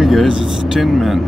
Hey guys, it's the Tin Man.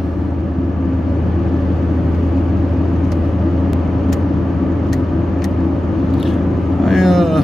I uh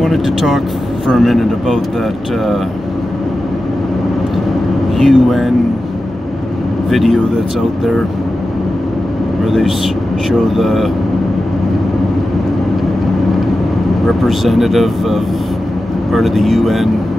wanted to talk for a minute about that uh, UN video that's out there where they show the representative of part of the UN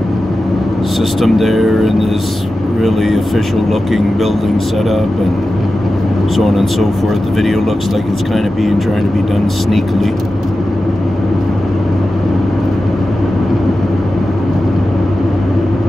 system there in this really official looking building setup and so on and so forth. The video looks like it's kind of being trying to be done sneakily.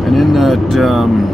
And in that um,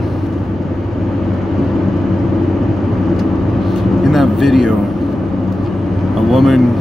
in that video, a woman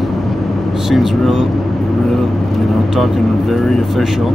seems real, real, you know, talking very official.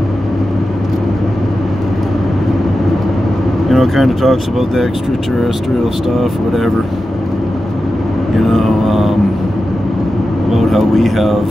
You know, kind of talks about the extraterrestrial stuff, whatever. You know, um, about how we have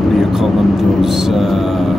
what do you call them? Those. Uh,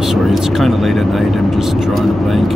sorry, it's kind of late at night. I'm just drawing a blank.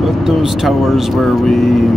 But those towers where we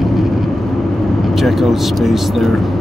check out space there.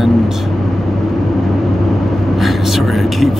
And sorry, I keep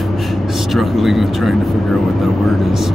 struggling with trying to figure out what that word is.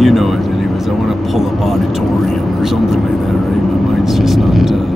You know it, anyways. I want to pull up auditorium or something like that, right? My mind's just not uh,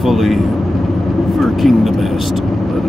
fully working the best, but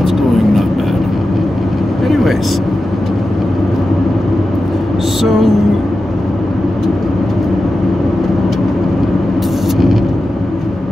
it's going not bad. Anyways, so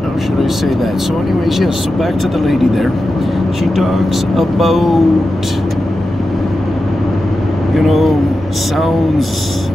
how should I say that? So, anyways, yes. So back to the lady there. She talks about you know sounds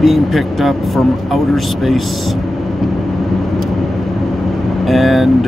being picked up from outer space and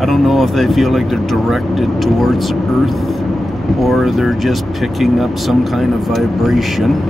I don't know if they feel like they're directed towards Earth or they're just picking up some kind of vibration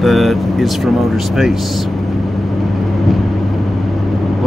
that is from outer space.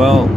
Well,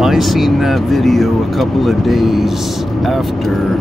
I seen that video a couple of days after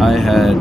I had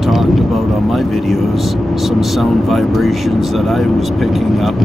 talked about on my videos some sound vibrations that I was picking up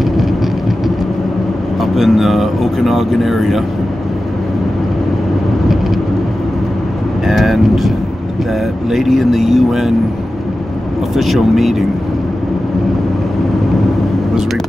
up in the Okanagan area. And that lady in the UN official meeting was re-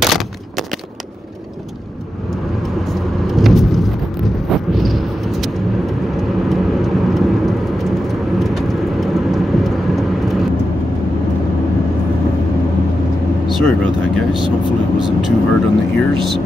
Sorry about that, guys. Hopefully, it wasn't too hard on the ears.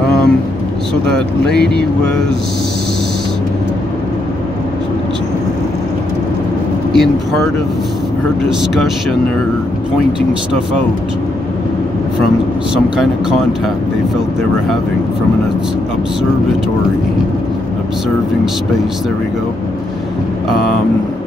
Um, so that lady was in part of her discussion or pointing stuff out from some kind of contact they felt they were having from an observatory, observing space. There we go. Um,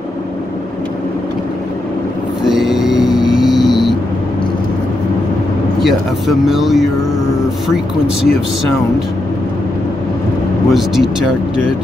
they yeah a familiar frequency of sound was detected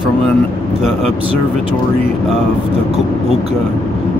from an, the observatory of the Oka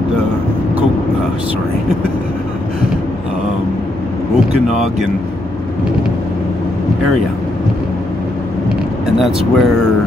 the Ko- uh, sorry. Um, Okanagan area. And that's where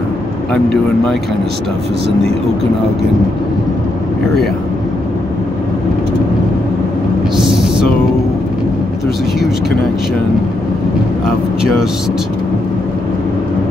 I'm doing my kind of stuff is in the Okanagan area so there's a huge connection of just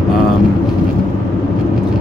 um,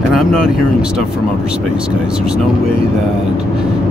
and I'm not hearing stuff from outer space guys. There's no way that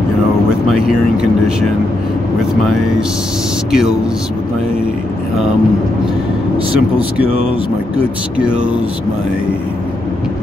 you know with my hearing condition with my skills with my um, simple skills my good skills my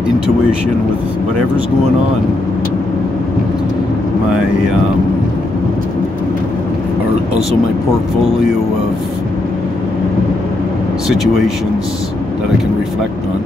intuition with whatever's going on my um, or also my portfolio of situations that I can reflect on.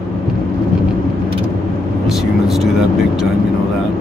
Us humans do that big time, you know that.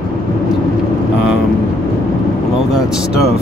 Um, that stuff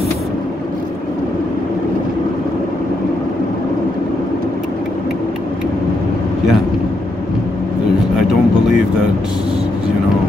yeah There's, I don't believe that you know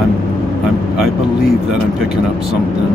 I'm I'm I believe that I'm picking up something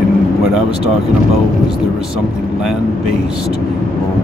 in what I was talking about was there was something land based or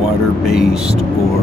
water based or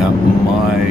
at my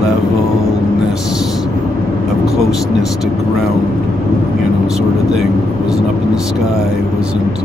levelness of closeness to ground, you know, sort of thing. It wasn't up in the sky, it wasn't, you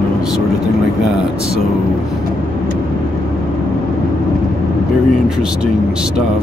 know, sort of thing like that. So, very interesting stuff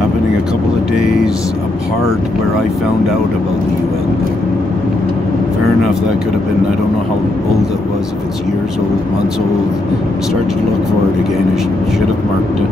happening a couple of days apart where I found out about the UN thing. Fair enough, that could have been, I don't know how old it was, if it's years old, months old. I started to look for it again. I should, have marked it,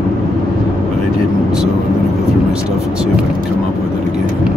but I didn't, so I'm going to go through my stuff and see if I can come up with it again.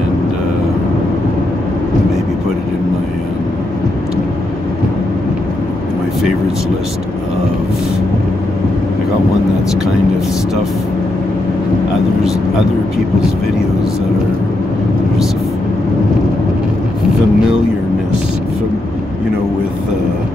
And uh, maybe put it in my, um, my favorites list of I got one that's kind of stuff others other people's videos that are there's familiarness from you know with uh,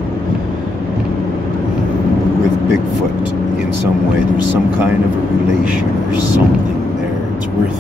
with Bigfoot in some way. There's some kind of a relation or something there. It's worth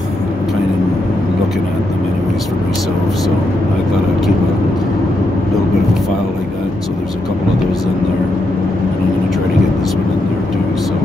kind of looking at them anyways for myself so I thought I'd keep a little bit of a file like that so there's a couple of those in there and I'm going to try to get this one in there too so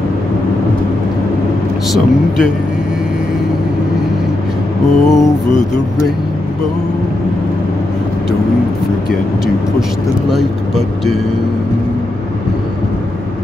someday over the rainbow. Don't forget to push the like button.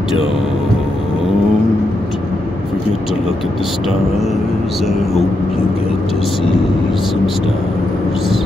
Don't forget to look at the stars. I hope you get to see some stars.